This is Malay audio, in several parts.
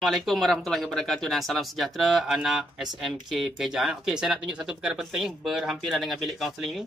Assalamualaikum warahmatullahi wabarakatuh dan salam sejahtera anak SMK Peja. Okey, saya nak tunjuk satu perkara penting berhampiran dengan bilik kaunseling ni.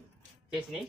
Okey, sini.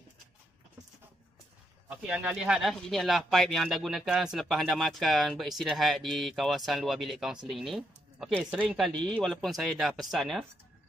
Okey, anda lihat ah, ini adalah pipe yang anda gunakan selepas anda makan beristirahat di kawasan luar bilik kaunseling ni. Okey, sering kali walaupun saya dah pesan ya,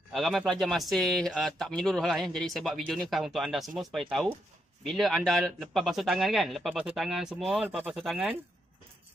ramai pelajar masih uh, tak menyeluruh lah ya. Jadi saya buat video ni kan untuk anda semua supaya tahu bila anda lepas basuh tangan kan, lepas basuh tangan semua, lepas basuh tangan.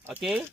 Okey,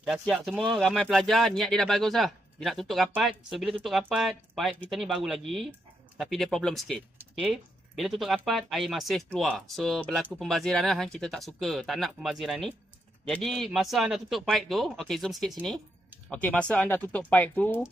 Dah siap semua, ramai pelajar, niat dia dah bagus lah. Dia nak tutup rapat. So, bila tutup rapat, pipe kita ni baru lagi. Tapi dia problem sikit. Okay. Bila tutup rapat, air masih keluar. So, berlaku pembaziran lah. Kita tak suka, tak nak pembaziran ni. Jadi, masa anda tutup pipe tu, okay, zoom sikit sini. Okay, masa anda tutup pipe tu,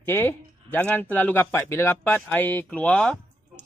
okay, jangan terlalu rapat. Bila rapat, air keluar.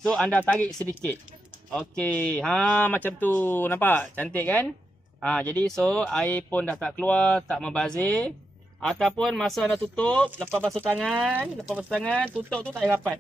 So, anda tarik sedikit. Okay, ha, macam tu. Nampak? Cantik kan? Ha, jadi so air pun dah tak keluar, tak membazir. Ataupun masa anda tutup, lepas basuh tangan, lepas basuh tangan, tutup tu tak payah rapat.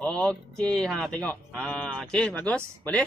Okey, ha tengok. Ha, okey, bagus. Boleh?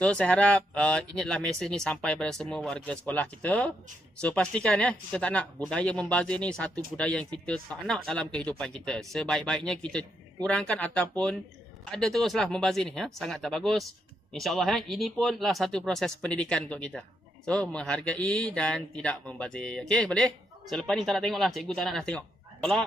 So saya harap uh, ini adalah mesej ni sampai kepada semua warga sekolah kita. So pastikan ya, kita tak nak budaya membazir ni satu budaya yang kita tak nak dalam kehidupan kita. Sebaik-baiknya kita kurangkan ataupun ada teruslah membazir ni ya. Sangat tak bagus. InsyaAllah ya, ini pun lah satu proses pendidikan untuk kita. So, menghargai dan tidak membazir. Okey, boleh? So, lepas ni tak nak tengok lah. Cikgu tak nak dah tengok. Kalau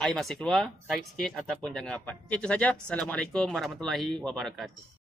air masih keluar, tarik sikit ataupun jangan rapat. Okay, itu saja. Assalamualaikum warahmatullahi wabarakatuh.